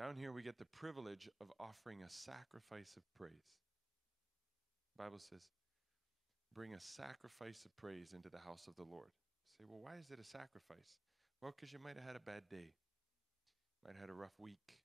Down here, we get the privilege of offering a sacrifice of praise. The Bible says, bring a sacrifice of praise into the house of the Lord. say, well, why is it a sacrifice? Well, because you might have had a bad day, might have had a rough week,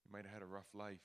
you might have had a rough life.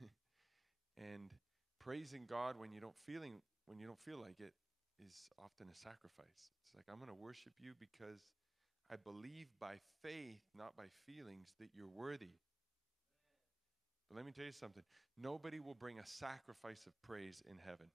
and praising God when you don't feeling when you don't feel like it is often a sacrifice. It's like I'm going to worship you because I believe by faith, not by feelings, that you're worthy. But let me tell you something nobody will bring a sacrifice of praise in heaven.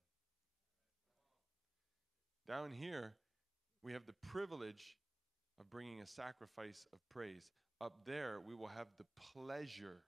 Down here, we have the privilege of bringing a sacrifice of praise. Up there, we will have the pleasure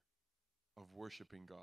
of worshiping God.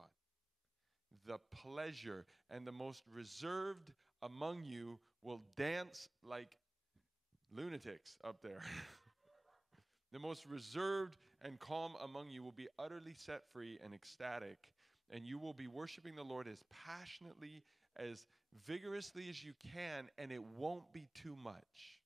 The pleasure, and the most reserved among you will dance like lunatics up there. the most reserved and calm among you will be utterly set free and ecstatic, and you will be worshiping the Lord as passionately, as vigorously as you can, and it won't be too much.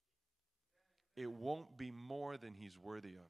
It won't be more than He's worthy of.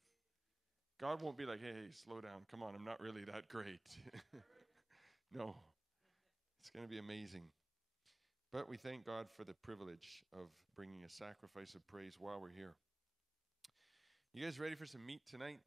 God won't be like, hey, hey slow down. Come on, I'm not really that great. no, it's going to be amazing. But we thank God for the privilege of bringing a sacrifice of praise while we're here. You guys ready for some meat tonight?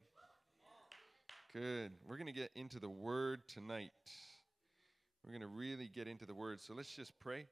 Good. We're going to get into the word tonight. We're going to really get into the word. So let's just pray.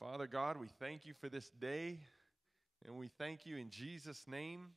Father God, we thank you for this day. And we thank you in Jesus' name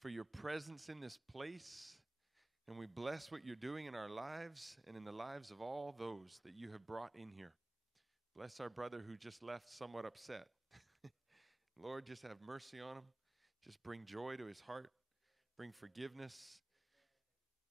for your presence in this place. And we bless what you're doing in our lives and in the lives of all those that you have brought in here. Bless our brother who just left somewhat upset. Lord, just have mercy on him. Just bring joy to his heart. Bring forgiveness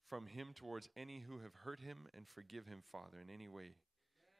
from him towards any who have hurt him and forgive him, Father, in any way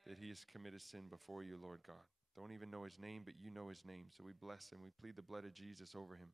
that he has committed sin before you, Lord God. Don't even know his name, but you know his name. So we bless him. We plead the blood of Jesus over him.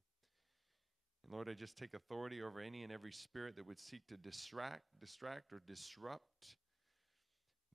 And Lord, I just take authority over any and every spirit that would seek to distract, distract or disrupt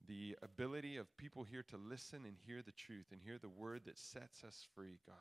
the ability of people here to listen and hear the truth and hear the word that sets us free, God.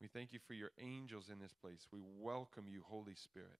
We thank you for your angels in this place. We welcome you, Holy Spirit.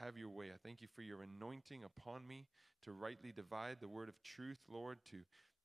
Have your way. I thank you for your anointing upon me to rightly divide the word of truth, Lord, to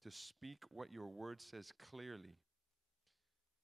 to speak what your word says clearly.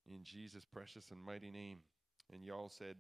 In Jesus' precious and mighty name. And y'all said,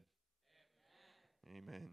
Amen. Amen.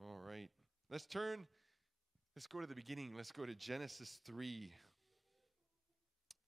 All right. Let's turn. Let's go to the beginning. Let's go to Genesis 3.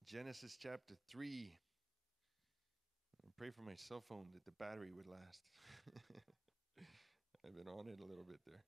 Genesis chapter 3. Pray for my cell phone that the battery would last. I've been on it a little bit there.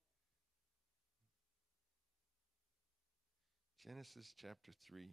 Genesis chapter 3.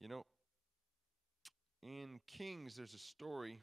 You know, in Kings, there's a story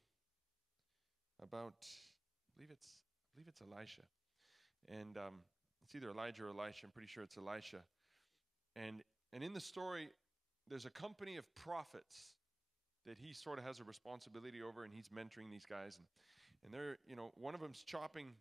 about, I believe it's, I believe it's Elisha. And um, it's either Elijah or Elisha. I'm pretty sure it's Elisha. And, and in the story, there's a company of prophets that he sort of has a responsibility over, and he's mentoring these guys. And, and they're, you know, one of them's chopping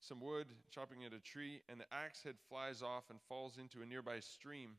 some wood, chopping at a tree, and the axe head flies off and falls into a nearby stream.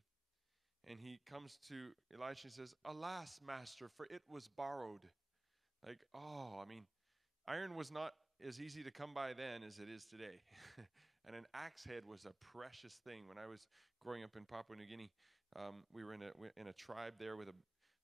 And he comes to Elisha and says, Alas, master, for it was borrowed. Like, oh, I mean, iron was not as easy to come by then as it is today. and an axe head was a precious thing. When I was growing up in Papua New Guinea, um, we were in a, in a tribe there with a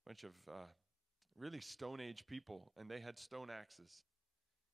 bunch of uh, really Stone Age people, and they had stone axes.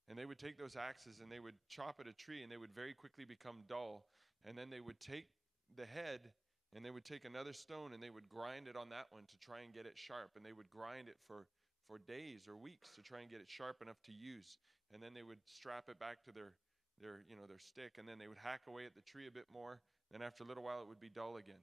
And they would take those axes and they would chop at a tree and they would very quickly become dull. And then they would take the head and they would take another stone and they would grind it on that one to try and get it sharp. And they would grind it for, for days or weeks to try and get it sharp enough to use. And then they would strap it back to their, their, you know, their stick and then they would hack away at the tree a bit more. Then after a little while, it would be dull again.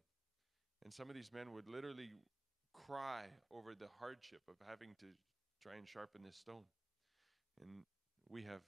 And some of these men would literally cry over the hardship of having to try and sharpen this stone. And we have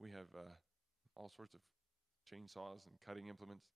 we have uh, all sorts of chainsaws and cutting implements.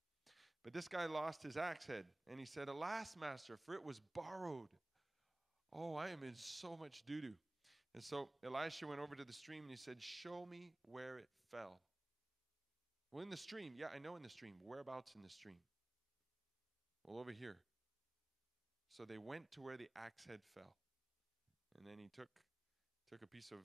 But this guy lost his axe head, and he said, "Alas, master, for it was borrowed." Oh, I am in so much doo doo. And so Elisha went over to the stream and he said, Show me where it fell. Well, in the stream. Yeah, I know in the stream. Whereabouts in the stream? Well, over here. So they went to where the axe head fell. And then he took, took a piece of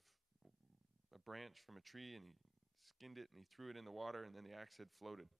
a branch from a tree and he skinned it and he threw it in the water, and then the axe head floated,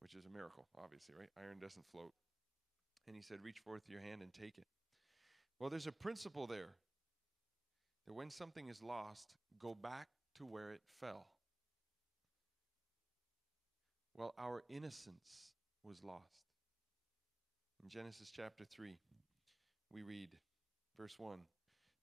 which is a miracle, obviously, right? Iron doesn't float. And he said, Reach forth your hand and take it. Well, there's a principle there that when something is lost, go back to where it fell. Well, our innocence was lost. In Genesis chapter 3, we read, verse 1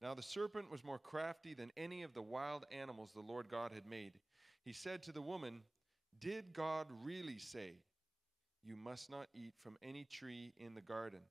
Now the serpent was more crafty than any of the wild animals the Lord God had made. He said to the woman, Did God really say, You must not eat from any tree in the garden?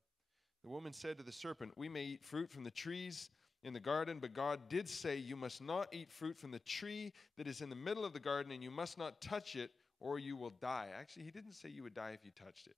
The woman said to the serpent, We may eat fruit from the trees in the garden, but God did say, You must not eat fruit from the tree that is in the middle of the garden, and you must not touch it, or you will die. Actually, he didn't say you would die if you touched it.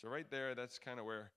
So, right there, that's kind of where,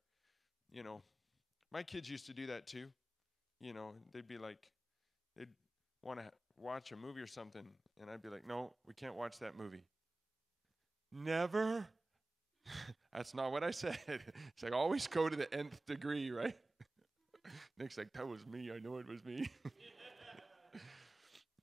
you know, my kids used to do that too. You know, they'd be like, they'd want to watch a movie or something, and I'd be like, no, we can't watch that movie. Never? that's not what I said. it's like, always go to the nth degree, right? Nick's like, that was me. I know it was me.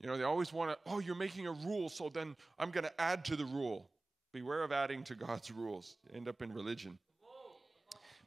you know, they always want to, oh, you're making a rule, so then I'm going to add to the rule. Beware of adding to God's rules. End up in religion.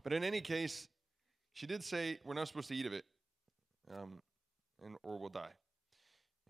But in any case, she did say we're not supposed to eat of it, um, and or we'll die.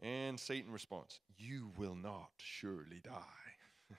And Satan responds, "You will not surely die."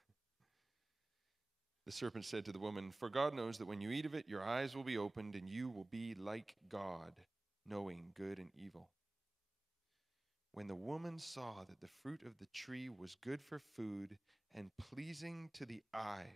the serpent said to the woman, "For God knows that when you eat of it, your eyes will be opened, and you will be like God, knowing good and evil." When the woman saw that the fruit of the tree was good for food and pleasing to the eye,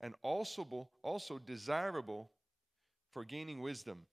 and also, also desirable for gaining wisdom.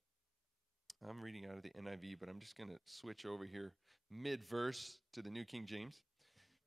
I'm reading out of the NIV, but I'm just going to switch over here mid verse to the New King James.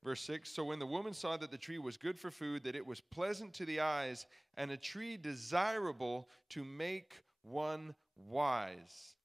Verse 6 So when the woman saw that the tree was good for food, that it was pleasant to the eyes, and a tree desirable to make one wise,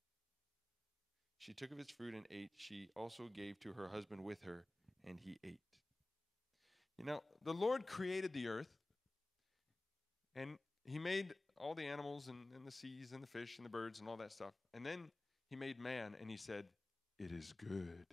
she took of its fruit and ate. She also gave to her husband with her, and he ate. You know, the Lord created the earth, and he made all the animals and, and the seas and the fish and the birds and all that stuff. And then he made man, and he said, It is good.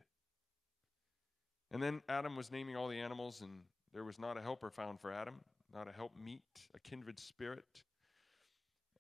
And then Adam was naming all the animals, and there was not a helper found for Adam, not a help meet, a kindred spirit.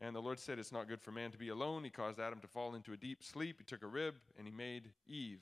And the Lord said, It's not good for man to be alone. He caused Adam to fall into a deep sleep. He took a rib and he made Eve.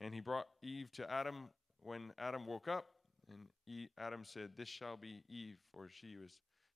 And he brought Eve to Adam when Adam woke up. And Adam said, This shall be Eve, for she was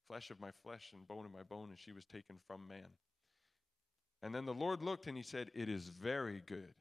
flesh of my flesh and bone of my bone, and she was taken from man. And then the Lord looked and he said, It is very good.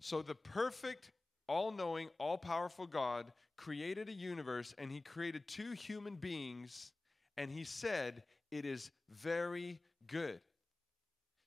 So the perfect, all knowing, all powerful God created a universe and he created two human beings and he said, It is very good.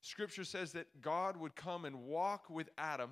Scripture says that God would come and walk with Adam,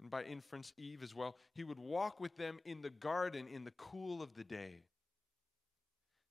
and by inference, Eve as well. He would walk with them in the garden in the cool of the day.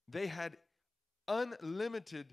They had unlimited,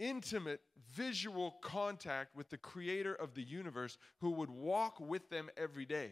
intimate visual contact with the creator of the universe who would walk with them every day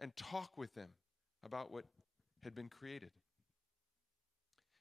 and talk with them about what had been created.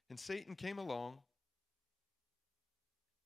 And Satan came along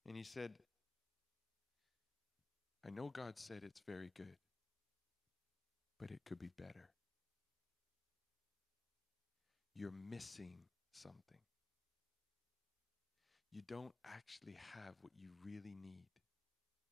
and he said, I know God said it's very good, but it could be better. You're missing something. You don't actually have what you really need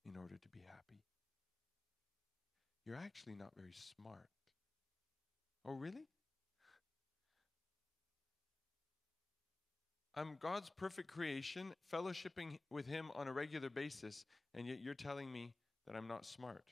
in order to be happy. You're actually not very smart. Oh, really? I'm God's perfect creation, fellowshipping with Him on a regular basis, and yet you're telling me that I'm not smart.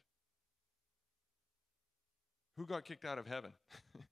Who got kicked out of heaven?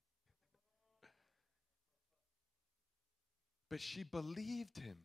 but she believed him.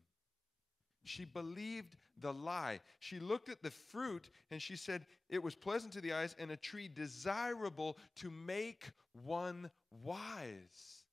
She believed the lie. She looked at the fruit and she said, It was pleasant to the eyes and a tree desirable to make one wise.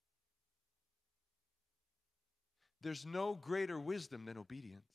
There's no greater wisdom than obedience.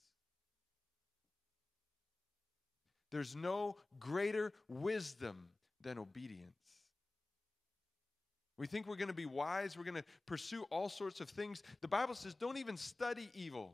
There's no greater wisdom than obedience. We think we're going to be wise, we're going to pursue all sorts of things. The Bible says, don't even study evil.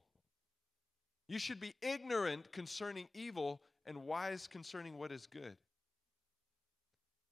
You should be ignorant concerning evil and wise concerning what is good.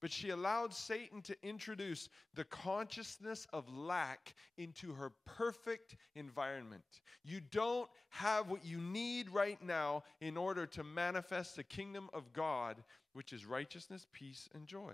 But she allowed Satan to introduce the consciousness of lack into her perfect environment. You don't have what you need right now in order to manifest the kingdom of God, which is righteousness, peace, and joy.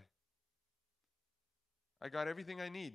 I got everything I need.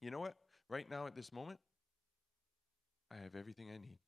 You know what? Right now, at this moment, I have everything I need.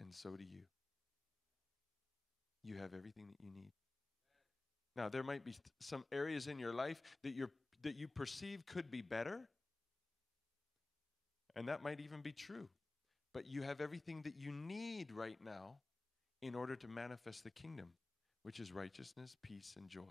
And so do you. You have everything that you need. Now, there might be some areas in your life that, you that you perceive could be better, and that might even be true. But you have everything that you need right now in order to manifest the kingdom, which is righteousness, peace, and joy.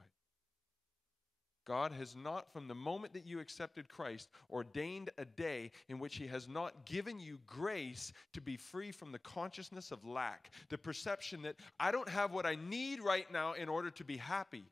God has not, from the moment that you accepted Christ, ordained a day in which He has not given you grace to be free from the consciousness of lack, the perception that I don't have what I need right now in order to be happy.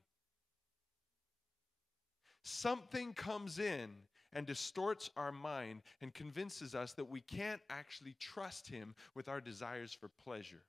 Something comes in and distorts our mind and convinces us that we can't actually trust Him with our desires for pleasure.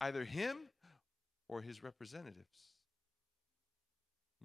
Either Him or His representatives.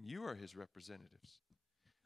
You are His representatives.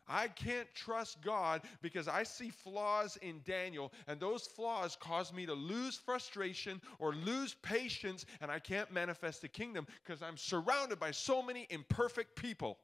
I can't trust God because I see flaws in Daniel, and those flaws cause me to lose frustration or lose patience, and I can't manifest the kingdom because I'm surrounded by so many imperfect people.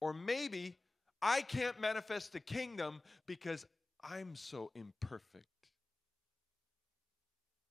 Or maybe I can't manifest the kingdom because I'm so imperfect.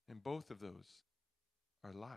And both of those are lies.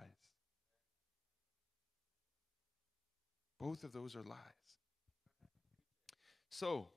Both of those are lies. So,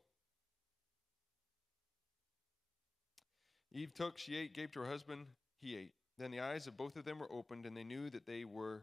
Eve took, she ate, gave to her husband, he ate. Then the eyes of both of them were opened, and they knew that they were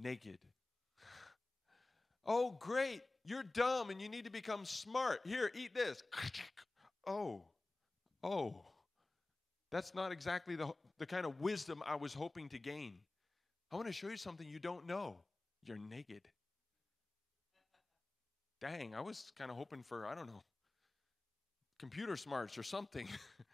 naked. Oh, great. You're dumb and you need to become smart. Here, eat this. Oh, oh. That's not exactly the, the kind of wisdom I was hoping to gain. I want to show you something you don't know. You're naked. Dang, I was kind of hoping for, I don't know, computer smarts or something.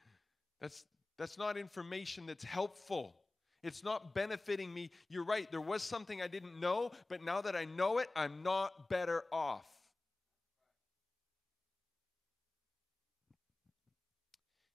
that's, that's not information that's helpful. It's not benefiting me. You're right, there was something I didn't know, but now that I know it, I'm not better off.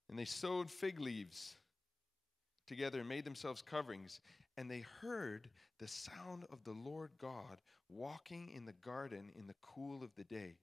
And they sewed fig leaves together and made themselves coverings. And they heard the sound of the Lord God walking in the garden in the cool of the day.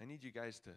I need you guys to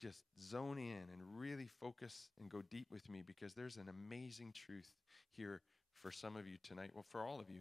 just zone in and really focus and go deep with me because there's an amazing truth here for some of you tonight, well, for all of you,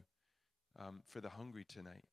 um, for the hungry tonight,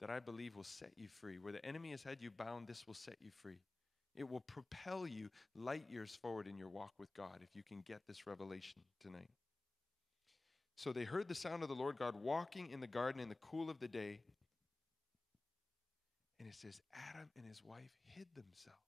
that I believe will set you free. Where the enemy has had you bound, this will set you free. It will propel you light years forward in your walk with God if you can get this revelation tonight. So they heard the sound of the Lord God walking in the garden in the cool of the day. And it says, Adam and his wife hid themselves.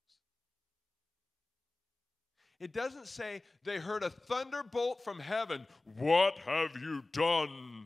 It doesn't say they heard a thunderbolt from heaven. What have you done?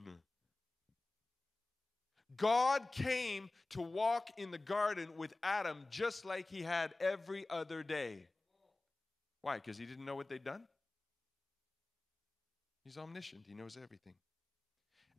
God came to walk in the garden with Adam just like he had every other day. Why? Because he didn't know what they'd done? He's omniscient, he knows everything.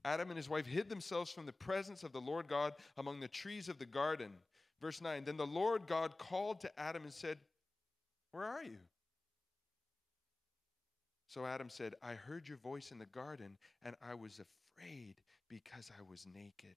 Adam and his wife hid themselves from the presence of the Lord God among the trees of the garden. Verse 9 Then the Lord God called to Adam and said, Where are you? So Adam said, I heard your voice in the garden, and I was afraid because I was naked,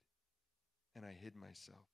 and I hid myself.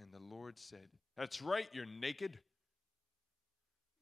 And the Lord said, That's right, you're naked.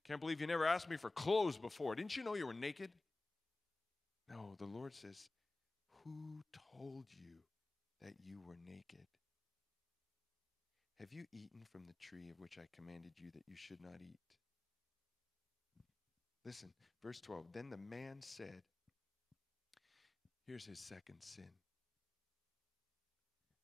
Can't believe you never asked me for clothes before. Didn't you know you were naked? No, the Lord says, Who told you that you were naked? Have you eaten from the tree of which I commanded you that you should not eat? Listen, verse 12. Then the man said, Here's his second sin.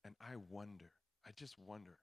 And I wonder, I just wonder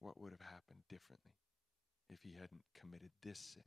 what would have happened differently if he hadn't committed this sin.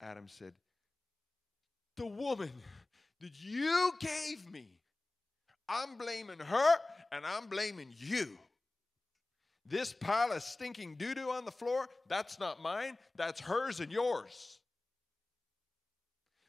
Adam said, The woman that you gave me, I'm blaming her and I'm blaming you. This pile of stinking doo doo on the floor, that's not mine, that's hers and yours.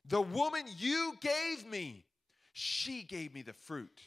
The woman you gave me, She gave me the fruit.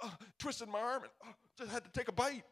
Uh, twisted my arm and uh, just had to take a bite.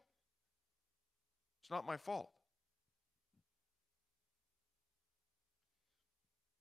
It's not my fault.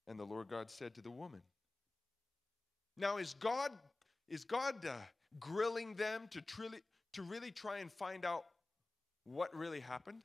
And the Lord God said to the woman, Now is God is God uh, grilling them to, truly, to really try and find out what really happened?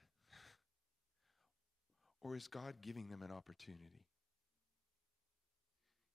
Or is God giving them an opportunity?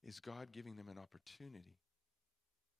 Is God giving them an opportunity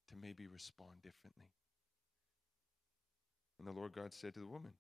to maybe respond differently? And the Lord God said to the woman,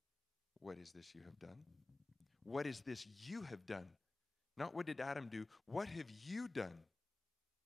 What is this you have done? What is this you have done? Not what did Adam do, what have you done?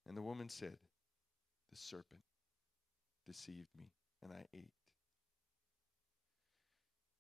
And the woman said, The serpent deceived me, and I ate.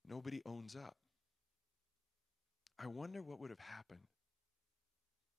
Nobody owns up. I wonder what would have happened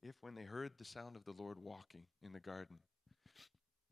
if, when they heard the sound of the Lord walking in the garden,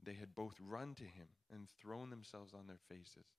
they had both run to him and thrown themselves on their faces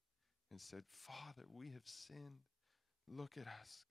and said, Father, we have sinned. Look at us.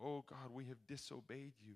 Oh God, we have disobeyed you.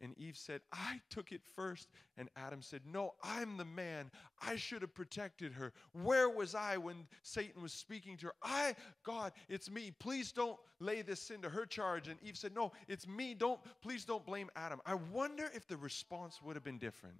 And Eve said, I took it first. And Adam said, No, I'm the man. I should have protected her. Where was I when Satan was speaking to her? I, God, it's me. Please don't lay this sin to her charge. And Eve said, No, it's me. Don't, please don't blame Adam. I wonder if the response would have been different.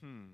Hmm.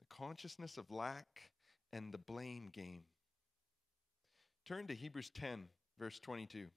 The consciousness of lack and the blame game. Turn to Hebrews 10, verse 22.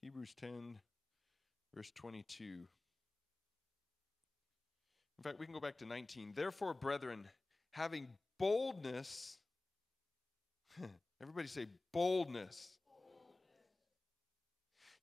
Hebrews 10, verse 22. In fact, we can go back to 19. Therefore, brethren, having boldness, everybody say boldness.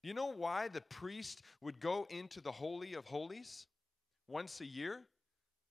You know why the priest would go into the Holy of Holies once a year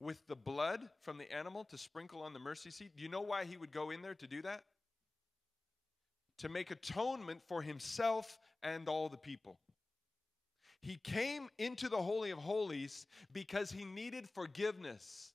with the blood from the animal to sprinkle on the mercy seat? Do you know why he would go in there to do that? To make atonement for himself and all the people. He came into the Holy of Holies because he needed forgiveness,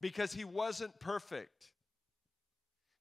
because he wasn't perfect.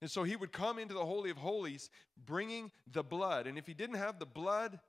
And so he would come into the Holy of Holies bringing the blood. And if he didn't have the blood,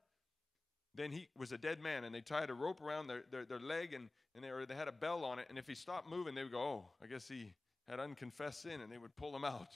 then he was a dead man, and they tied a rope around their, their, their leg, and, and they, or they had a bell on it, and if he stopped moving, they would go, oh, I guess he had unconfessed sin, and they would pull him out.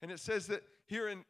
And it says that here in,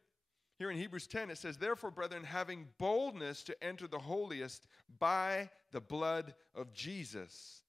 here in Hebrews 10, it says, Therefore, brethren, having boldness to enter the holiest by the blood of Jesus.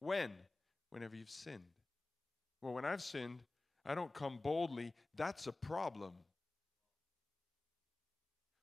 When? Whenever you've sinned. Well, when I've sinned, I don't come boldly. That's a problem.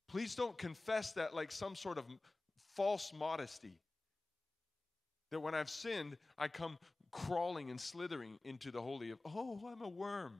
Please don't confess that like some sort of false modesty. That when I've sinned, I come crawling and slithering into the holy of, oh, I'm a worm.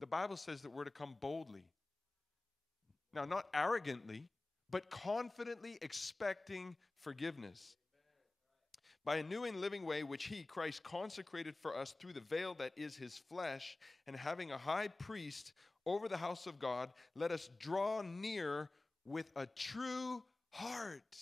The Bible says that we're to come boldly. Now, not arrogantly, but confidently expecting forgiveness. By a new and living way, which He, Christ, consecrated for us through the veil that is His flesh, and having a high priest over the house of God, let us draw near with a true heart.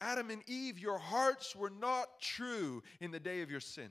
Adam and Eve, your hearts were not true in the day of your sin.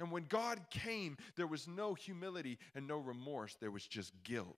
And when God came, there was no humility and no remorse, there was just guilt.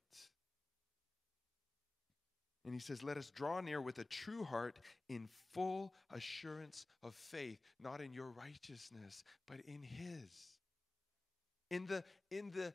And he says, Let us draw near with a true heart in full assurance of faith, not in your righteousness, but in his. In the, in the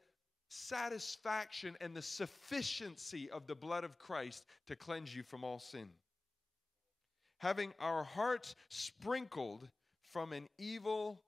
satisfaction and the sufficiency of the blood of Christ to cleanse you from all sin. Having our hearts sprinkled from an evil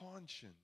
conscience.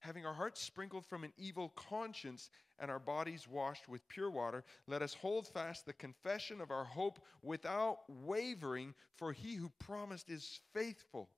Having our hearts sprinkled from an evil conscience and our bodies washed with pure water, let us hold fast the confession of our hope without wavering, for he who promised is faithful.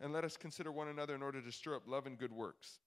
And let us consider one another in order to stir up love and good works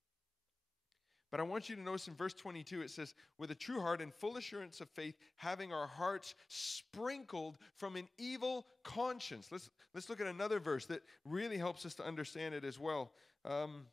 but I want you to notice in verse 22, it says, with a true heart and full assurance of faith, having our hearts sprinkled from an evil conscience. Let's, let's look at another verse that really helps us to understand it as well. Um,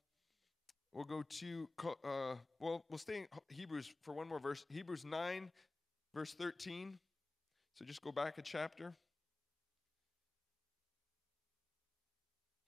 we'll go to, uh, well, we'll stay in Hebrews for one more verse. Hebrews 9, verse 13. So just go back a chapter.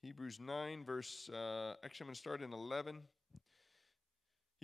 Hebrews 9, verse, uh, actually, I'm going to start in 11.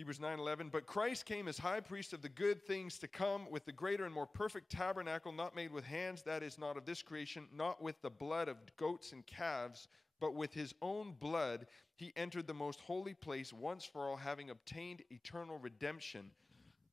Hebrews 9:11, But Christ came as high priest of the good things to come with the greater and more perfect tabernacle, not made with hands, that is not of this creation, not with the blood of goats and calves, but with his own blood he entered the most holy place once for all, having obtained eternal redemption.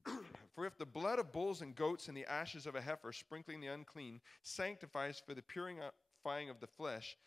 for if the blood of bulls and goats and the ashes of a heifer, sprinkling the unclean, sanctifies for the purifying of the flesh,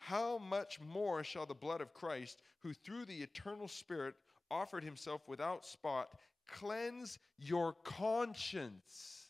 how much more shall the blood of Christ, who through the eternal Spirit offered himself without spot, cleanse your conscience?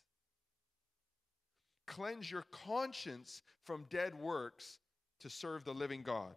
Cleanse your conscience from dead works to serve the living God.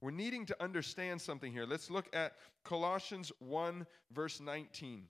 We're needing to understand something here. Let's look at Colossians 1, verse 19.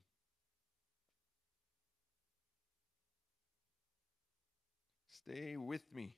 Stay with me.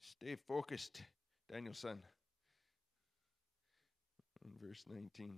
Stay focused, Daniel-san. In verse 19.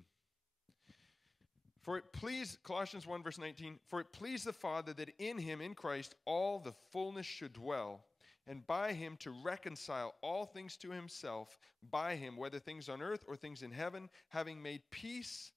For it pleased, Colossians 1, verse 19, for it pleased the Father that in him, in Christ, all the fullness should dwell, and by him to reconcile all things to himself, by him, whether things on earth or things in heaven, having made peace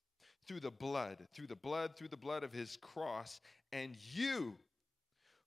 through the blood, through the blood, through the blood of his cross, and you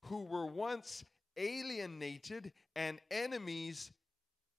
who were once alienated and enemies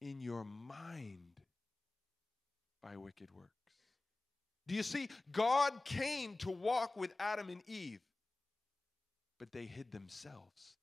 in your mind by wicked works. Do you see? God came to walk with Adam and Eve, but they hid themselves.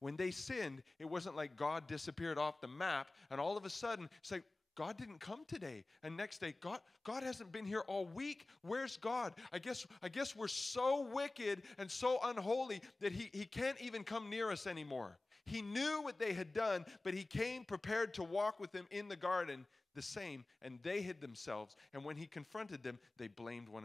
When they sinned, it wasn't like God disappeared off the map and all of a sudden it's like, God didn't come today. And next day, God, God hasn't been here all week. Where's God? I guess, I guess we're so wicked and so unholy that he, he can't even come near us anymore. He knew what they had done, but he came prepared to walk with them in the garden the same, and they hid themselves. And when he confronted them, they blamed one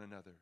another.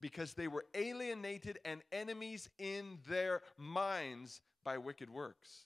Because they were alienated and enemies in their minds by wicked works.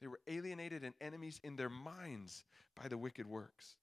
They were alienated and enemies in their minds by the wicked works.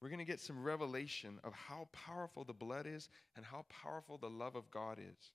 We're going to get some revelation of how powerful the blood is and how powerful the love of God is.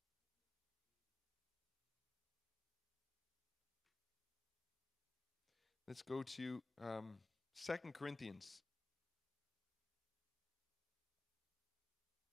Let's go to um, 2 Corinthians.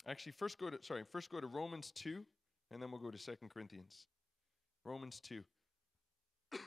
Actually, first go to sorry, first go to Romans 2, and then we'll go to 2 Corinthians. Romans 2.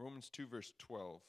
Romans 2, verse 12.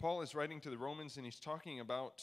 Paul is writing to the Romans and he's talking about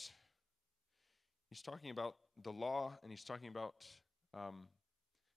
he's talking about the law and he's talking about um,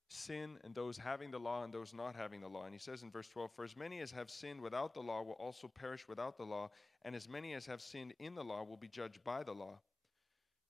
sin and those having the law and those not having the law. And he says in verse 12, For as many as have sinned without the law will also perish without the law, and as many as have sinned in the law will be judged by the law.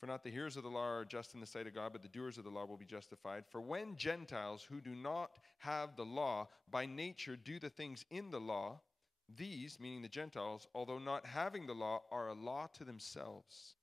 For not the hearers of the law are just in the sight of God, but the doers of the law will be justified. For when Gentiles who do not have the law by nature do the things in the law, these, meaning the Gentiles, although not having the law, are a law to themselves,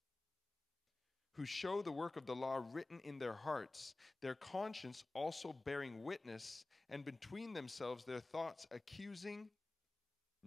who show the work of the law written in their hearts, their conscience also bearing witness, and between themselves their thoughts accusing,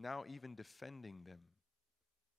now even defending them.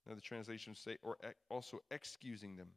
Now the translation say, or also excusing them.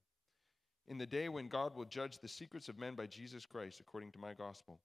In the day when God will judge the secrets of men by Jesus Christ, according to my gospel.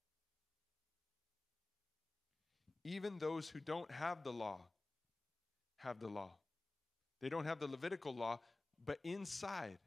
Even those who don't have the law have the law. They don't have the Levitical law, but inside.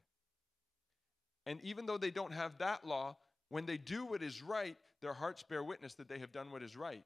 And even though they don't have that law, when they do what is right, their hearts bear witness that they have done what is right.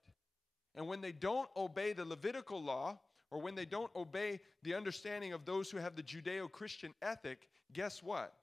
And when they don't obey the Levitical law, or when they don't obey the understanding of those who have the Judeo Christian ethic, guess what?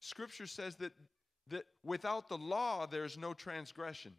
Scripture says that, that without the law, there's no transgression.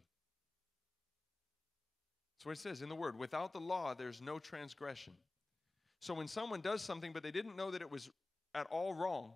That's what it says in the word. Without the law, there's no transgression. So when someone does something, but they didn't know that it was at all wrong,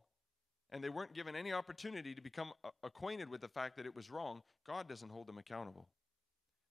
and they weren't given any opportunity to become acquainted with the fact that it was wrong, God doesn't hold them accountable.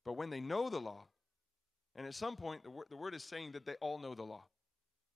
But when they know the law, and at some point, the, word, the word is saying that they all know the law.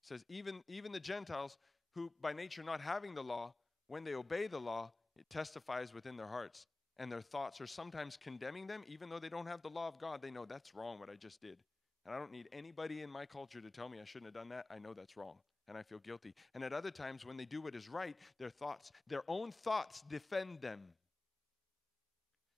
It says, even, even the Gentiles, who by nature not having the law, when they obey the law, it testifies within their hearts and their thoughts are sometimes condemning them, even though they don't have the law of God. They know that's wrong what I just did. And I don't need anybody in my culture to tell me I shouldn't have done that. I know that's wrong and I feel guilty. And at other times, when they do what is right, their thoughts, their own thoughts defend them.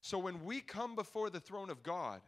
So when we come before the throne of God,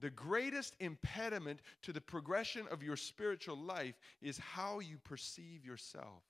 the greatest impediment to the progression of your spiritual life is how you perceive yourself.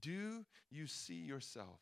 Do you see yourself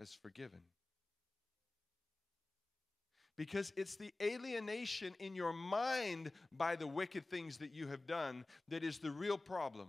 as forgiven? Because it's the alienation in your mind by the wicked things that you have done that is the real problem.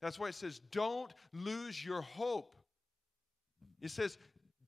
That's why it says, don't lose your hope. It says,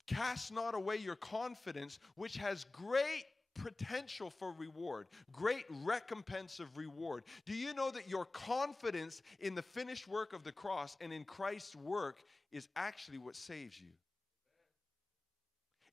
cast not away your confidence, which has great potential for reward, great recompense of reward. Do you know that your confidence in the finished work of the cross and in Christ's work is actually what saves you?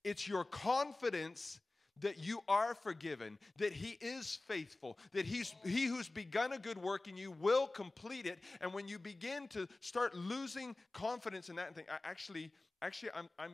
It's your confidence that you are forgiven, that He is faithful, that He's He who's begun a good work in you will complete it. And when you begin to start losing confidence in that and think, I actually, actually, I'm, I'm,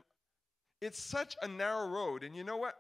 it's such a narrow road. And you know what?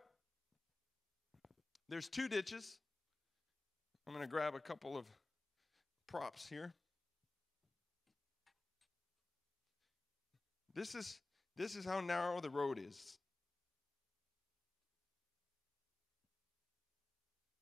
There's two ditches. I'm going to grab a couple of props here. This is this is how narrow the road is.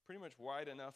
Pretty much wide enough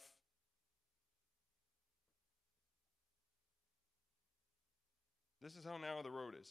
This is how narrow the road is.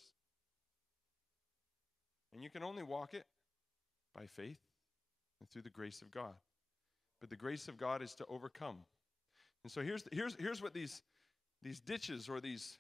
And you can only walk it by faith and through the grace of God. But the grace of God is to overcome. And so here's, here's, here's what these, these ditches or these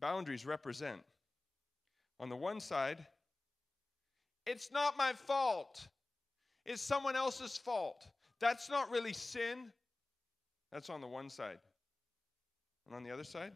boundaries represent. On the one side, it's not my fault. It's someone else's fault. That's not really sin. That's on the one side. And on the other side,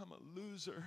I'm a loser.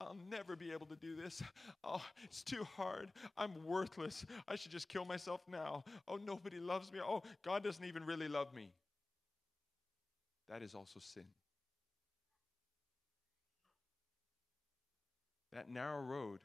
I'll never be able to do this. Oh, it's too hard. I'm worthless. I should just kill myself now. Oh, nobody loves me. Oh, God doesn't even really love me. That is also sin. That narrow road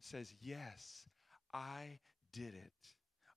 says, Yes, I did it.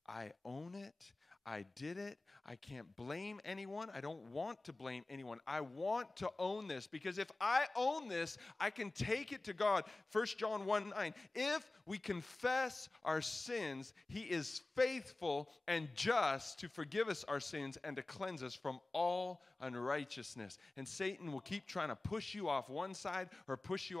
I own it. I did it. I can't blame anyone. I don't want to blame anyone. I want to own this because if I own this, I can take it to God. 1 John 1 9. If we confess our sins, He is faithful and just to forgive us our sins and to cleanse us from all unrighteousness. And Satan will keep trying to push you off one side or push you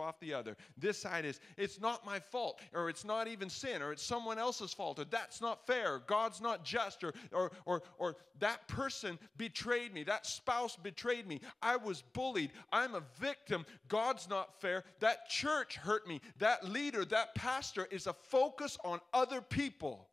off the other. This side is, it's not my fault, or it's not even sin, or it's someone else's fault, or that's not fair, God's not just, or, or, or, or that person betrayed me. That spouse betrayed me. I was bullied. I'm a victim. God's not fair. That church hurt me. That leader, that pastor is a focus on other people.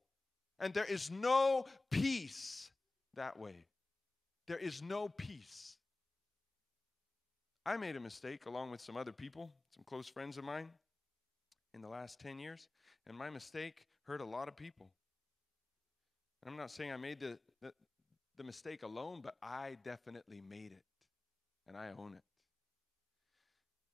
And there is no peace that way. There is no peace. I made a mistake along with some other people, some close friends of mine, in the last 10 years, and my mistake hurt a lot of people. And I'm not saying I made the, the, the mistake alone, but I definitely made it, and I own it.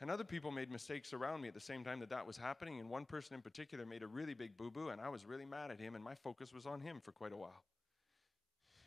And other people made mistakes around me at the same time that that was happening. And one person in particular made a really big boo boo, and I was really mad at him, and my focus was on him for quite a while.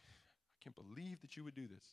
I can't believe that you would do this.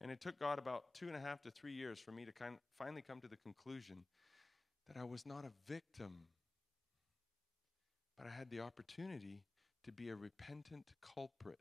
And it took God about two and a half to three years for me to kind of finally come to the conclusion that I was not a victim, but I had the opportunity to be a repentant culprit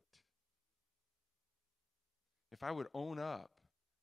if I would own up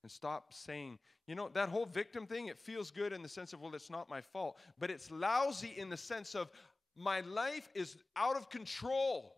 and stop saying, you know, that whole victim thing, it feels good in the sense of, well, it's not my fault, but it's lousy in the sense of my life is out of control.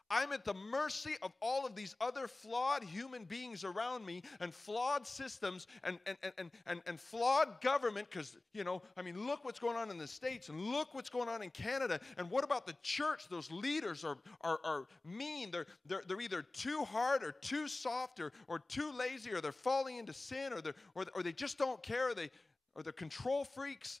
I'm at the mercy of all of these other flawed human beings around me and flawed systems and, and, and, and, and flawed government because, you know, I mean, look what's going on in the States and look what's going on in Canada. And what about the church? Those leaders are, are, are mean. They're, they're, they're either too hard or too soft or, or too lazy or they're falling into sin or, they're, or, or they just don't care or, they, or they're control freaks.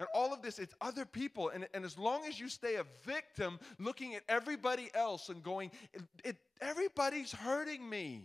And all of this, it's other people. And, and as long as you stay a victim looking at everybody else and going, it, it, everybody's hurting me,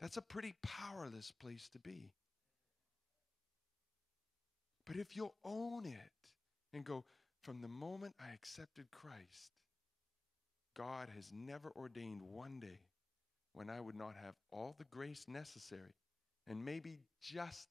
that's a pretty powerless place to be. But if you'll own it and go, from the moment I accepted Christ, God has never ordained one day when I would not have all the grace necessary and maybe just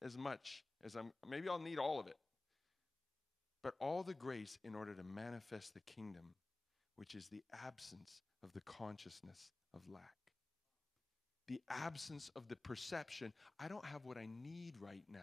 as much as I'm, maybe I'll need all of it, but all the grace in order to manifest the kingdom, which is the absence of the consciousness of lack. The absence of the perception, I don't have what I need right now.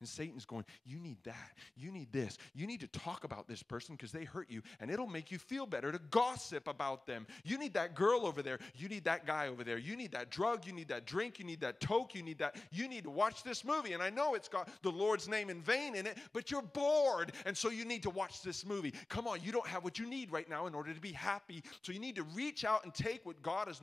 And Satan's going, You need that. You need this. You need to talk about this person because they hurt you, and it'll make you feel better to gossip about them. You need that girl over there. You need that guy over there. You need that drug. You need that drink. You need that toke. You need that. You need to watch this movie. And I know it's got the Lord's name in vain in it, but you're bored. And so you need to watch this movie. Come on, you don't have what you need right now in order to be happy. So you need to reach out and take what God has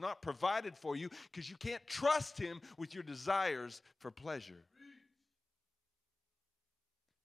not provided for you because you can't trust Him with your desires for pleasure.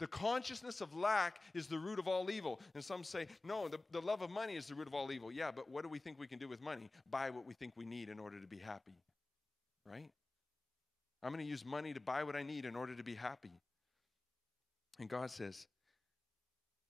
The consciousness of lack is the root of all evil. And some say, no, the, the love of money is the root of all evil. Yeah, but what do we think we can do with money? Buy what we think we need in order to be happy. Right? I'm going to use money to buy what I need in order to be happy. And God says,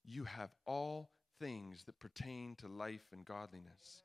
You have all things that pertain to life and godliness.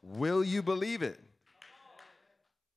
Will you believe it?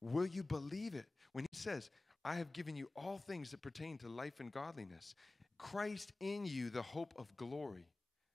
Will you believe it? When He says, I have given you all things that pertain to life and godliness. Christ in you, the hope of glory.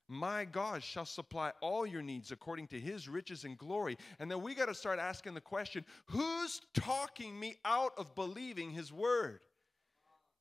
My God shall supply all your needs according to his riches and glory. And then we got to start asking the question who's talking me out of believing his word?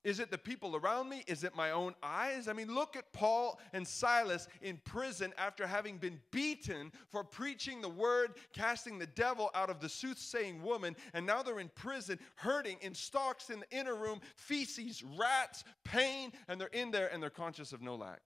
Is it the people around me? Is it my own eyes? I mean, look at Paul and Silas in prison after having been beaten for preaching the word, casting the devil out of the soothsaying woman, and now they're in prison, hurting in stocks in the inner room, feces, rats, pain, and they're in there and they're conscious of no lack.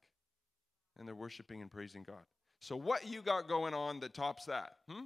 And they're worshiping and praising God. So, what you got going on that tops that? Hmm?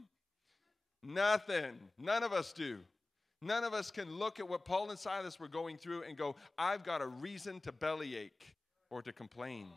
Nothing. None of us do. None of us can look at what Paul and Silas were going through and go, I've got a reason to bellyache or to complain.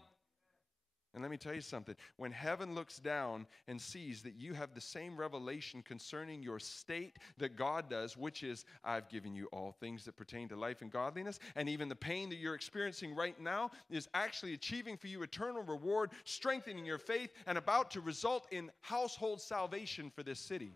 And let me tell you something. When heaven looks down and sees that you have the same revelation concerning your state that God does, which is, I've given you all things that pertain to life and godliness, and even the pain that you're experiencing right now is actually achieving for you eternal reward, strengthening your faith, and about to result in household salvation for this city.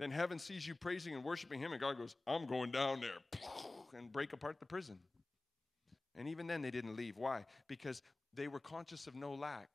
Then heaven sees you praising and worshiping Him, and God goes, I'm going down there and break apart the prison. And even then, they didn't leave. Why? Because they were conscious of no lack.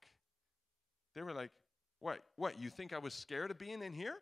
They were like, What? What? You think I was scared of being in here?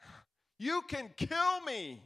You can kill me.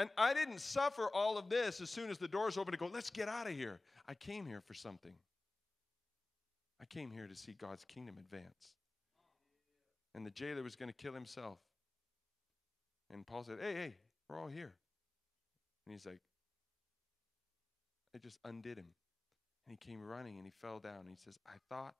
And I didn't suffer all of this as soon as the doors opened to go, Let's get out of here. I came here for something. I came here to see God's kingdom advance. And the jailer was going to kill himself. And Paul said, Hey, hey, we're all here. And he's like, I just undid him. And he came running and he fell down. And he says, I thought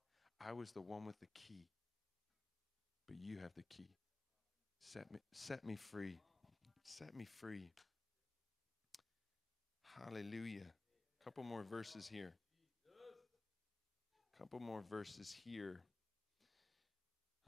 I was the one with the key, but you have the key. Set me, set me free. Set me free. Hallelujah. A couple more verses here. A couple more verses here.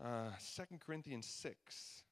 Uh, 2 Corinthians 6.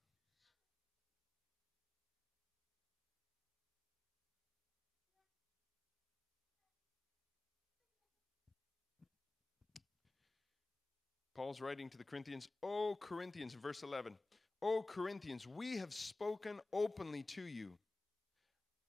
Paul's writing to the Corinthians, O Corinthians, verse 11, O Corinthians, we have spoken openly to you.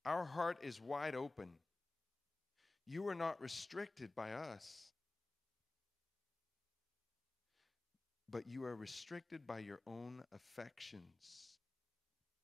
Our heart is wide open. You are not restricted by us, but you are restricted by your own affections.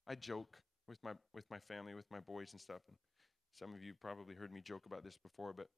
I joke with my, with my family, with my boys and stuff, and some of you probably heard me joke about this before, but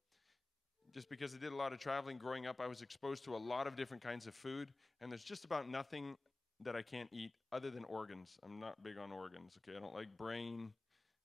just because I did a lot of traveling growing up, I was exposed to a lot of different kinds of food, and there's just about nothing that I can't eat other than organs. I'm not big on organs, okay? I don't like brain,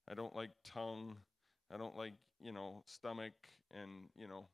I don't like tongue, I don't like, you know, stomach and, you know,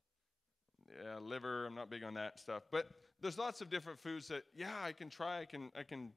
yeah, liver. I'm not big on that stuff. But there's lots of different foods that, yeah, I can try. I can, I can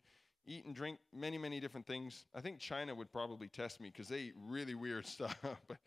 eat and drink many, many different things. I think China would probably test me because they eat really weird stuff. but,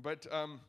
but um,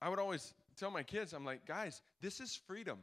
I would always tell my kids, I'm like, guys, this is freedom.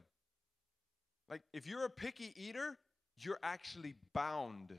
Like, if you're a picky eater, you're actually bound.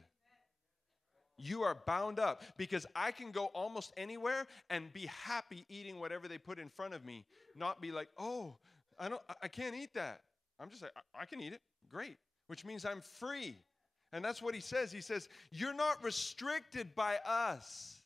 You are bound up because I can go almost anywhere and be happy eating whatever they put in front of me, not be like, oh, I don't I- can't eat that. I'm just like, I, I can eat it. Great. Which means I'm free. And that's what he says. He says, You're not restricted by us.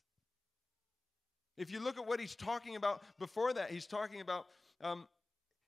If you look at what he's talking about before that, he's talking about um,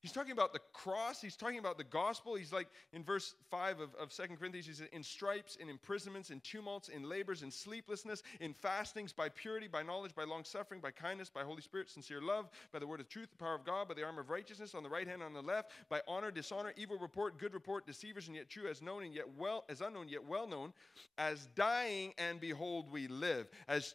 He's talking about the cross. He's talking about the gospel. He's like in verse 5 of, of 2 Corinthians, he says, In stripes, in imprisonments, in tumults, in labors, in sleeplessness, in fastings, by purity, by knowledge, by long suffering, by kindness, by Holy Spirit, sincere love, by the word of truth, the power of God, by the arm of righteousness, on the right hand, on the left, by honor, dishonor, evil report, good report, deceivers, and yet true, as known and yet well, as unknown, yet well known, as dying, and behold, we live, as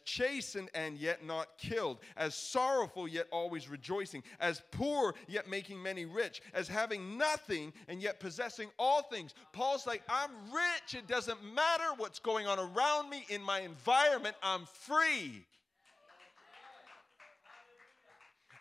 chastened and yet not killed, as sorrowful, yet always rejoicing, as poor, yet making many rich, as having nothing and yet possessing all things. Paul's like, I'm rich. It doesn't matter what's going on around me in my environment, I'm free.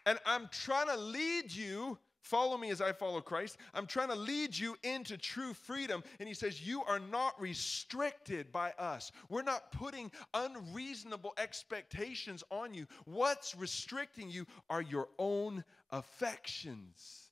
And I'm trying to lead you. Follow me as I follow Christ. I'm trying to lead you into true freedom. And he says, You are not restricted by us. We're not putting unreasonable expectations on you. What's restricting you are your own affections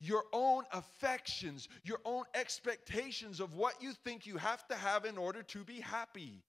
your own affections, your own expectations of what you think you have to have in order to be happy.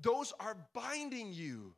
Those are binding you.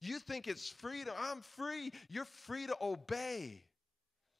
You think it's freedom. I'm free. You're free to obey.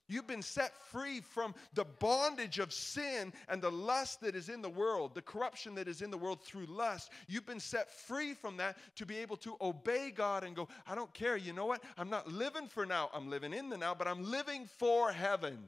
You've been set free from the bondage of sin and the lust that is in the world, the corruption that is in the world through lust. You've been set free from that to be able to obey God and go, I don't care. You know what? I'm not living for now. I'm living in the now, but I'm living for heaven.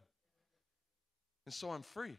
And so I'm free.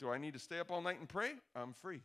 Do I need to stay up all night and pray? I'm free.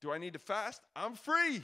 Do I need to fast? I'm free.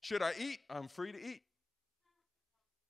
Should I eat? I'm free to eat.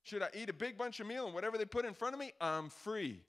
Should I eat a big bunch of meal and whatever they put in front of me? I'm free.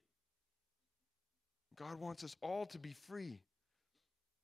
God wants us all to be free.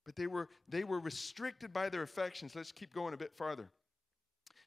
But they were, they were restricted by their affections. Let's keep going a bit farther.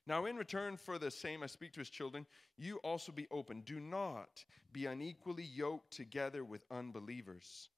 Now, in return for the same, I speak to his children, you also be open. Do not be unequally yoked together with unbelievers.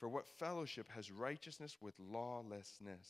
For what fellowship has righteousness with lawlessness?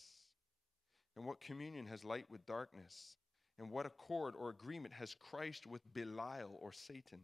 And what communion has light with darkness? And what accord or agreement has Christ with Belial or Satan?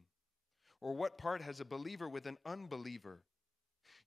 Or what part has a believer with an unbeliever?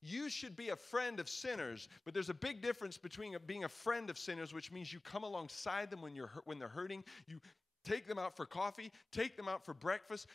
You should be a friend of sinners, but there's a big difference between being a friend of sinners, which means you come alongside them when, you're, when they're hurting, you take them out for coffee, take them out for breakfast,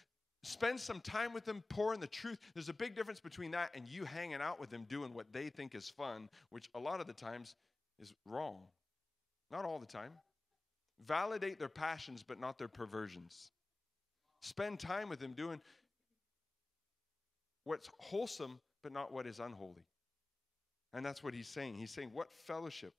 spend some time with them, pour in the truth. There's a big difference between that and you hanging out with them doing what they think is fun, which a lot of the times is wrong. Not all the time. Validate their passions, but not their perversions. Spend time with them doing what's wholesome, but not what is unholy. And that's what he's saying. He's saying, What fellowship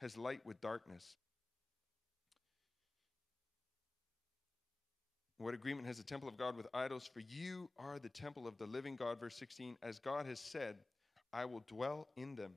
has light with darkness? What agreement has the temple of God with idols? For you are the temple of the living God. Verse 16, as God has said, I will dwell in them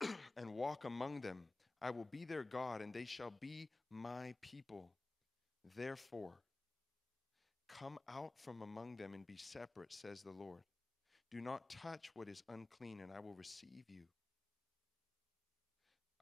and walk among them. I will be their God, and they shall be my people. Therefore, come out from among them and be separate, says the Lord. Do not touch what is unclean, and I will receive you.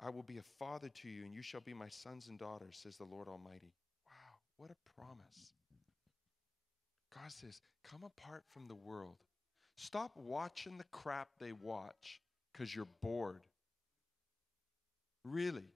I will be a father to you, and you shall be my sons and daughters, says the Lord Almighty. Wow, what a promise. God says, Come apart from the world. Stop watching the crap they watch because you're bored. Really.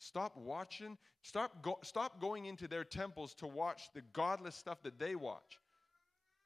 Stop watching. Stop, go, stop going into their temples to watch the godless stuff that they watch.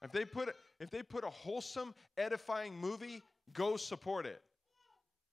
If they put if they put a wholesome, edifying movie, go support it.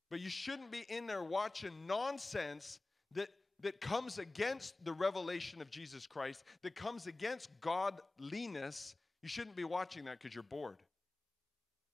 But you shouldn't be in there watching nonsense that that comes against the revelation of Jesus Christ, that comes against godliness, you shouldn't be watching that because you're bored.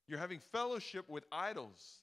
You're having fellowship with idols.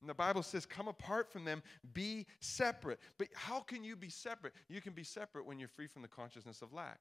And the Bible says, come apart from them, be separate. But how can you be separate? You can be separate when you're free from the consciousness of lack.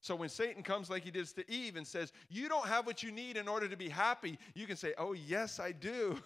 So when Satan comes like he did to Eve and says, You don't have what you need in order to be happy, you can say, Oh, yes, I do.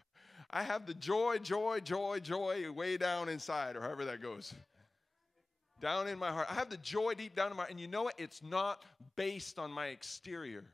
I have the joy, joy, joy, joy way down inside, or however that goes. Down in my heart. I have the joy deep down in my and you know what? It's not based on my exterior.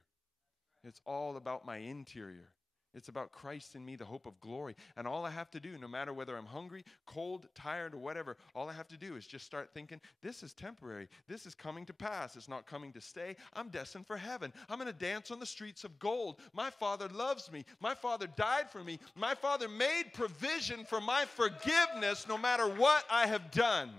It's all about my interior. It's about Christ in me, the hope of glory. And all I have to do, no matter whether I'm hungry, cold, tired, or whatever, all I have to do is just start thinking, this is temporary. This is coming to pass. It's not coming to stay. I'm destined for heaven. I'm going to dance on the streets of gold. My Father loves me. My Father died for me. My Father made provision for my forgiveness no matter what I have done.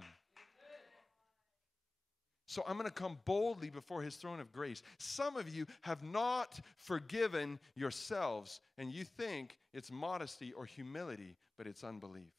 So I'm going to come boldly before his throne of grace. Some of you have not forgiven yourselves, and you think it's modesty or humility, but it's unbelief.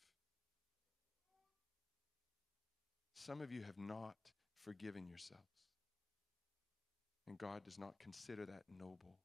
Some of you have not forgiven yourselves, and God does not consider that noble.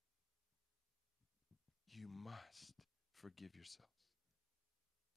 You must forgive yourselves.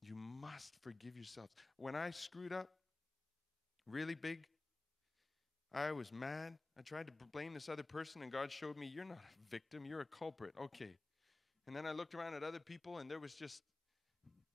You must forgive yourselves. When I screwed up really big, I was mad. I tried to blame this other person, and God showed me, You're not a victim, you're a culprit. Okay. And then I looked around at other people, and there was just,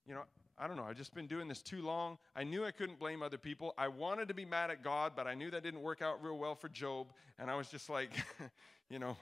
you know, I don't know, I've just been doing this too long. I knew I couldn't blame other people. I wanted to be mad at God, but I knew that didn't work out real well for Job. And I was just like, you know,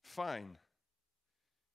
fine.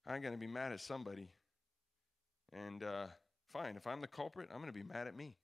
I'm going to be mad at somebody. And uh, fine, if I'm the culprit, I'm going to be mad at me.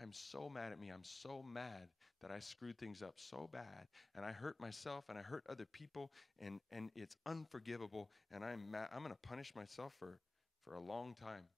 I'm so mad at me. I'm so mad that I screwed things up so bad and I hurt myself and I hurt other people and, and it's unforgivable and I'm mad. I'm going to punish myself for, for a long time.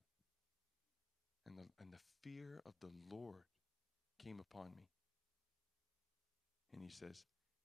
And the, and the fear of the Lord came upon me. And he says,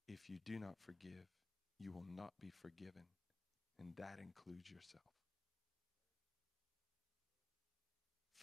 If you do not forgive, you will not be forgiven. And that includes yourself.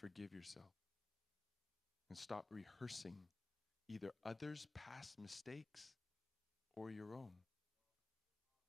Forgive yourself and stop rehearsing either others' past mistakes or your own.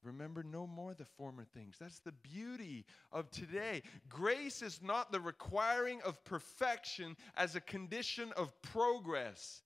Remember no more the former things. That's the beauty of today. Grace is not the requiring of perfection as a condition of progress.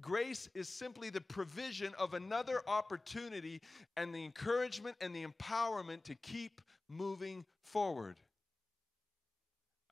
Grace is simply the provision of another opportunity and the encouragement and the empowerment to keep moving forward.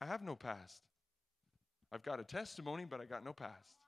I have no past. I've got a testimony, but I got no past.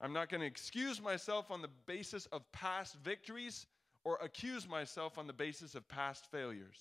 I'm not going to excuse myself on the basis of past victories or accuse myself on the basis of past failures.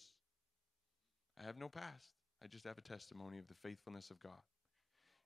I have no past. I just have a testimony of the faithfulness of God.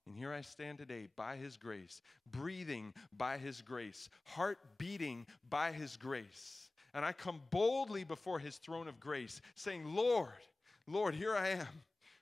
And here I stand today by His grace, breathing by His grace, heart beating by His grace. And I come boldly before His throne of grace, saying, Lord, Lord, here I am,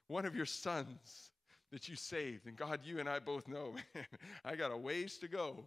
one of your sons that you saved. And God, you and I both know, man, I got a ways to go.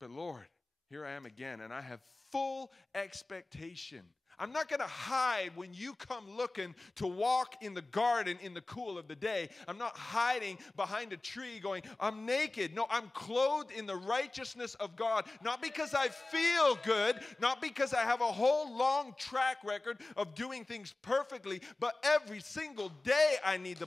But Lord, here I am again, and I have full expectation I'm not going to hide when you come looking to walk in the garden in the cool of the day. I'm not hiding behind a tree going, I'm naked. No, I'm clothed in the righteousness of God, not because I feel good, not because I have a whole long track record of doing things perfectly, but every single day I need the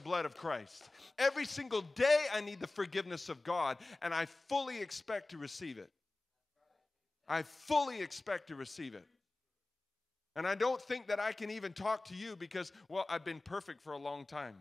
blood of Christ. Every single day I need the forgiveness of God, and I fully expect to receive it. I fully expect to receive it. And I don't think that I can even talk to you because, well, I've been perfect for a long time.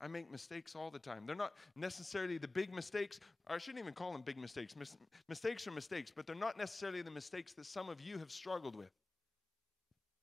I make mistakes all the time. They're not necessarily the big mistakes. I shouldn't even call them big mistakes. Mis- mistakes are mistakes, but they're not necessarily the mistakes that some of you have struggled with.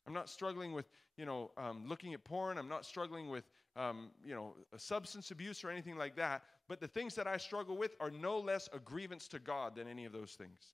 I'm not struggling with, you know, um, looking at porn. I'm not struggling with, um, you know, substance abuse or anything like that. But the things that I struggle with are no less a grievance to God than any of those things.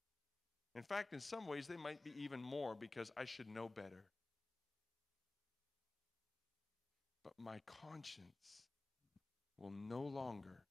In fact, in some ways, they might be even more because I should know better. But my conscience will no longer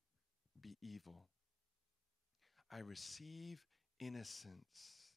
be evil. I receive innocence.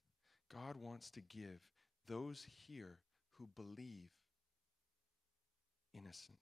God wants to give those here who believe innocence.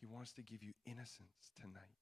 He wants to give you innocence tonight.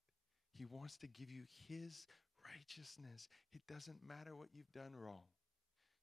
He wants to give you His righteousness. It doesn't matter what you've done wrong.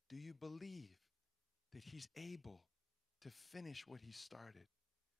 Do you believe that He's able to finish what He started?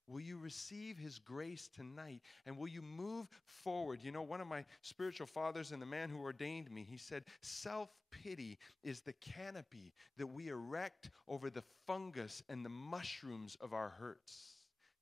Will you receive His grace tonight and will you move forward? You know, one of my spiritual fathers and the man who ordained me, he said, Self pity is the canopy that we erect over the fungus and the mushrooms of our hurts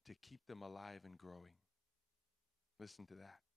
to keep them alive and growing. Listen to that.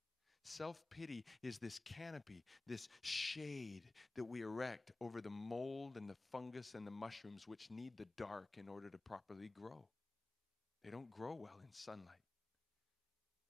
Self pity is this canopy, this shade that we erect over the mold and the fungus and the mushrooms which need the dark in order to properly grow. They don't grow well in sunlight.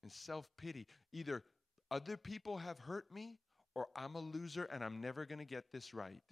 And self pity, either other people have hurt me or I'm a loser and I'm never going to get this right.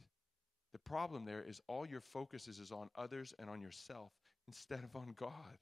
The problem there is all your focus is, is on others and on yourself instead of on God.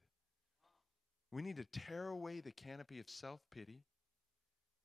We need to tear away the canopy of self pity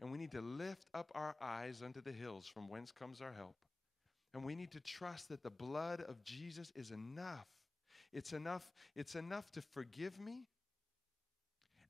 and we need to lift up our eyes unto the hills from whence comes our help. And we need to trust that the blood of Jesus is enough. It's enough, it's enough to forgive me.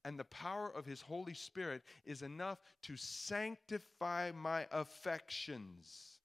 And the power of his Holy Spirit is enough to sanctify my affections.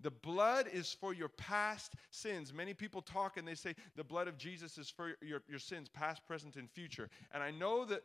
The blood is for your past sins. Many people talk and they say the blood of Jesus is for your, your sins, past, present, and future. And I know that,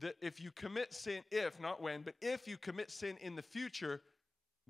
that if you commit sin, if, not when, but if you commit sin in the future,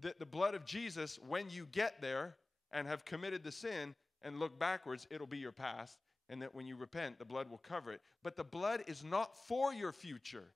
that the blood of Jesus, when you get there and have committed the sin and look backwards, it'll be your past. And that when you repent, the blood will cover it. But the blood is not for your future.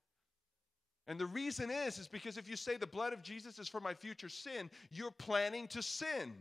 And the reason is, is because if you say the blood of Jesus is for my future sin, you're planning to sin.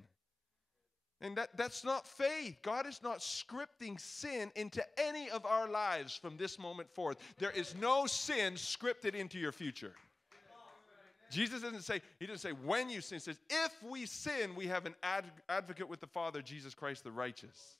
And that, that's not faith. God is not scripting sin into any of our lives from this moment forth. There is no sin scripted into your future. Jesus doesn't say, He doesn't say when you sin. He says, if we sin, we have an ad- advocate with the Father, Jesus Christ the righteous.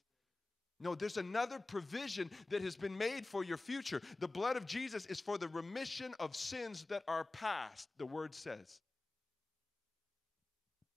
No, there's another provision that has been made for your future. The blood of Jesus is for the remission of sins that are past, the word says.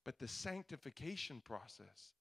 But the sanctification process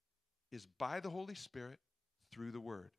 is by the Holy Spirit through the word.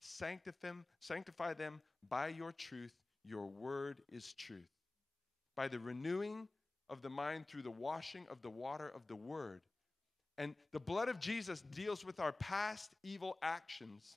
Sanctify them, sanctify them by your truth. Your word is truth. By the renewing of the mind through the washing of the water of the word, and the blood of Jesus deals with our past evil actions.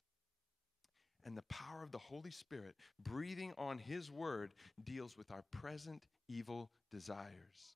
And the power of the Holy Spirit, breathing on His word, deals with our present evil desires.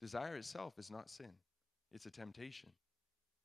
Desire itself is not sin, it's a temptation.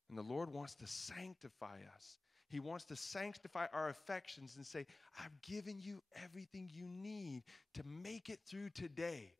And the Lord wants to sanctify us. He wants to sanctify our affections and say, I've given you everything you need to make it through today.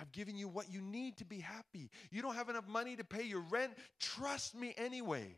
I've given you what you need to be happy. You don't have enough money to pay your rent. Trust me anyway.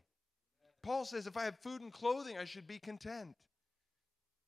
Paul says, if I have food and clothing, I should be content.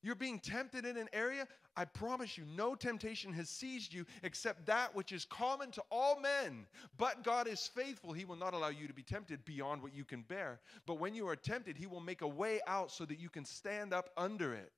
You're being tempted in an area, I promise you, no temptation has seized you except that which is common to all men. But God is faithful. He will not allow you to be tempted beyond what you can bear. But when you are tempted, He will make a way out so that you can stand up under it.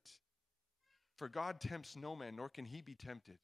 For God tempts no man, nor can He be tempted.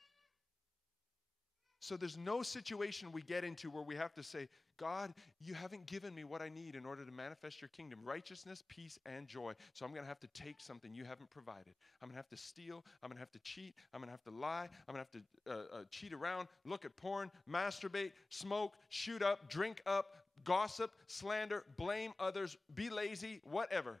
So there's no situation we get into where we have to say, God, you haven't given me what I need in order to manifest your kingdom righteousness, peace, and joy. So I'm going to have to take something you haven't provided. I'm going to have to steal. I'm going to have to cheat. I'm going to have to lie. I'm going to have to uh, uh, cheat around, look at porn, masturbate, smoke, shoot up, drink up, gossip, slander, blame others, be lazy, whatever.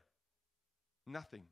Nothing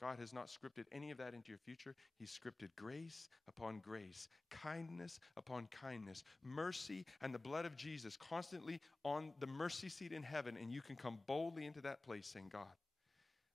God has not scripted any of that into your future. He's scripted grace upon grace, kindness upon kindness, mercy, and the blood of Jesus constantly on the mercy seat in heaven. And you can come boldly into that place saying, God,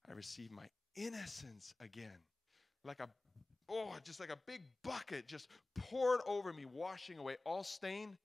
I receive my innocence again. Like a, oh, just like a big bucket just poured over me, washing away all stain.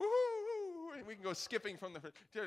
Woo-hoo! We can go skipping from the.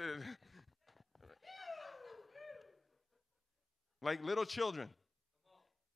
like little children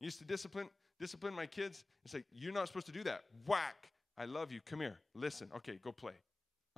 used to discipline discipline my kids and say, You're not supposed to do that. Whack. I love you. Come here. Listen. Okay, go play.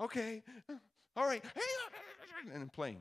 Okay. All right. And playing.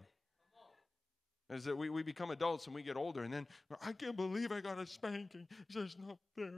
As that we, we become adults and we get older, and then I can't believe I got a spanking. It's just not fair.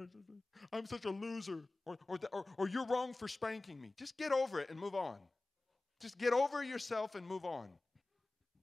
I'm such a loser. Or, or, or, or you're wrong for spanking me. Just get over it and move on. Just get over yourself and move on.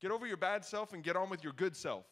Get over your bad self and get on with your good self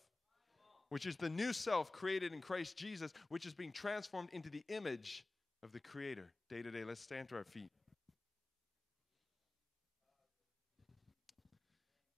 which is the new self created in Christ Jesus, which is being transformed into the image of the Creator day to day. Let's stand to our feet.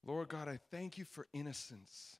Lord God, I thank you for innocence.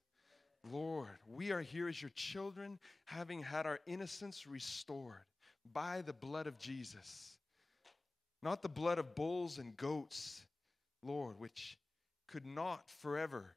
Lord, we are here as your children, having had our innocence restored by the blood of Jesus. Not the blood of bulls and goats, Lord, which could not forever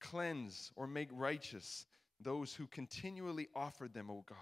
cleanse or make righteous those who continually offered them, O God.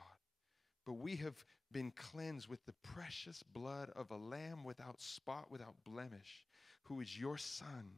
But we have been cleansed with the precious blood of a lamb without spot, without blemish, who is your Son.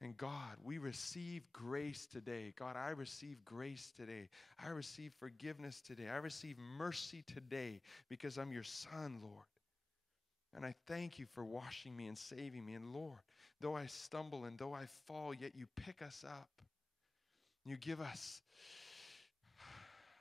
And God, we receive grace today. God, I receive grace today. I receive forgiveness today. I receive mercy today because I'm your son, Lord. And I thank you for washing me and saving me. And Lord, though I stumble and though I fall, yet you pick us up. You give us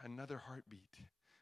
another heartbeat,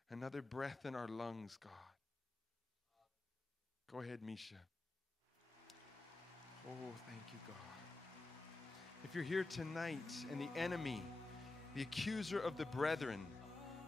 another breath in our lungs, God. Go ahead, Misha. Oh, thank you, God. If you're here tonight and the enemy, the accuser of the brethren,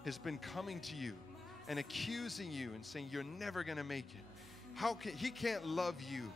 has been coming to you and accusing you and saying you're never going to make it. How can he can't love you?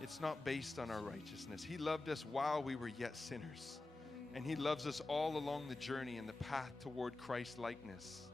It's not based on our righteousness. He loved us while we were yet sinners. And he loves us all along the journey and the path toward Christ likeness.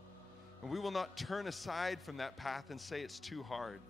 And we will not turn aside from that path and say it's too hard.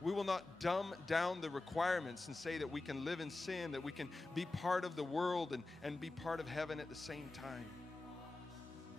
We will not dumb down the requirements and say that we can live in sin, that we can be part of the world and, and be part of heaven at the same time.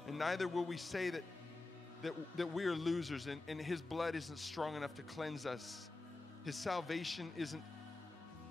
And neither will we say that, that, that we are losers and, and His blood isn't strong enough to cleanse us. His salvation isn't,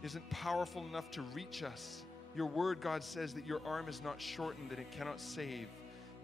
isn't powerful enough to reach us. Your word, God, says that your arm is not shortened, that it cannot save,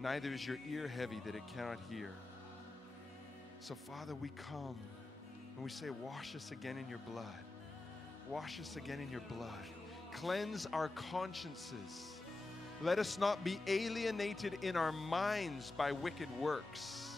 neither is your ear heavy, that it cannot hear. So, Father, we come. And we say, Wash us again in your blood. Wash us again in your blood. Cleanse our consciences. Let us not be alienated in our minds by wicked works.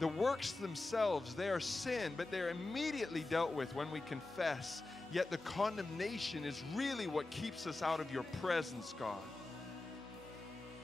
The works themselves, they are sin, but they're immediately dealt with when we confess. Yet the condemnation is really what keeps us out of your presence, God.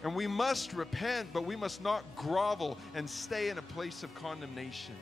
And we must repent, but we must not grovel and stay in a place of condemnation.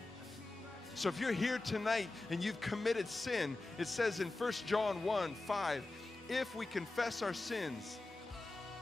So if you're here tonight and you've committed sin, it says in 1 John 1 5, if we confess our sins,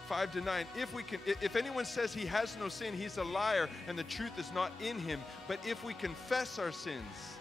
5 to 9 if we can if anyone says he has no sin he's a liar and the truth is not in him but if we confess our sins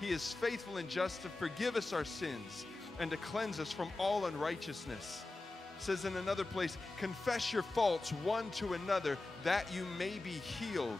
he is faithful and just to forgive us our sins and to cleanse us from all unrighteousness it says in another place confess your faults one to another that you may be healed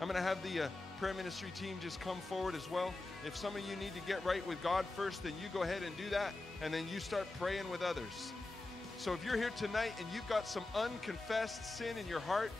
i'm going to have the uh, prayer ministry team just come forward as well. If some of you need to get right with God first, then you go ahead and do that, and then you start praying with others. So if you're here tonight and you've got some unconfessed sin in your heart,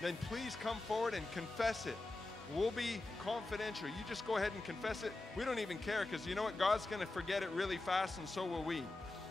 then please come forward and confess it. We'll be confidential. You just go ahead and confess it. We don't even care because you know what? God's going to forget it really fast, and so will we.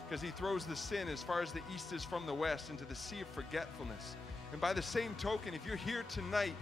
Because He throws the sin as far as the east is from the west into the sea of forgetfulness. And by the same token, if you're here tonight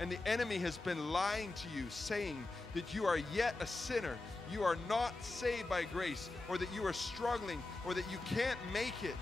and the enemy has been lying to you, saying that you are yet a sinner, you are not saved by grace, or that you are struggling, or that you can't make it.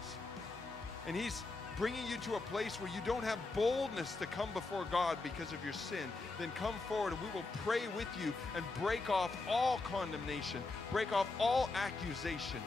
And he's bringing you to a place where you don't have boldness to come before God because of your sin, then come forward and we will pray with you and break off all condemnation, break off all accusation.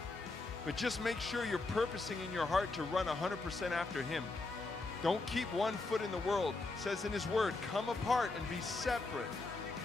But just make sure you're purposing in your heart to run 100% after Him. Don't keep one foot in the world. It says in his word, come apart and be separate.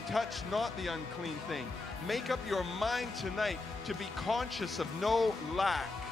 Touch not the unclean thing. Make up your mind tonight to be conscious of no lack.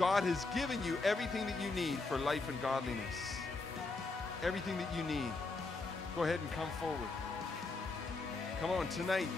God has given you everything that you need for life and godliness. Everything that you need. Go ahead and come forward. Come on, tonight.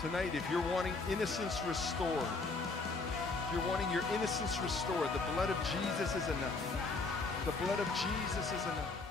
Tonight, if you're wanting innocence restored, if you're wanting your innocence restored, the blood of Jesus is enough. The blood of Jesus is enough.